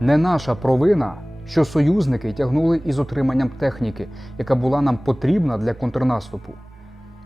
Не наша провина, що союзники тягнули із отриманням техніки, яка була нам потрібна для контрнаступу.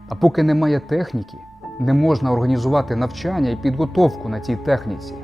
А поки немає техніки, не можна організувати навчання і підготовку на цій техніці.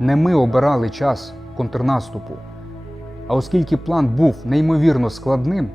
Не ми обирали час контрнаступу. А оскільки план був неймовірно складним,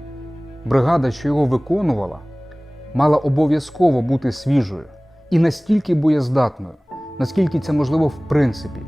бригада, що його виконувала, мала обов'язково бути свіжою і настільки боєздатною, наскільки це можливо в принципі.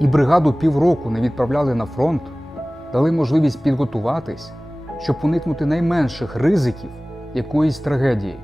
І бригаду півроку не відправляли на фронт, дали можливість підготуватись, щоб уникнути найменших ризиків якоїсь трагедії,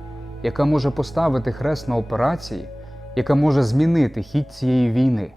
яка може поставити хрест на операції, яка може змінити хід цієї війни.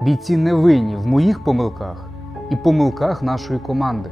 Бійці не винні в моїх помилках і помилках нашої команди.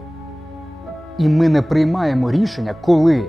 І ми не приймаємо рішення, коли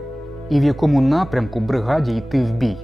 і в якому напрямку бригаді йти в бій.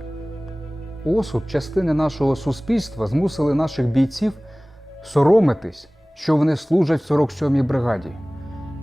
Осуд частини нашого суспільства змусили наших бійців соромитись, що вони служать в 47-й бригаді.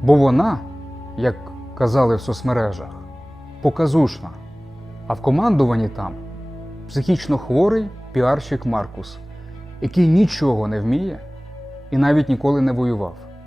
Бо вона, як казали в соцмережах, показушна. А в командуванні там психічно хворий піарщик Маркус, який нічого не вміє і навіть ніколи не воював.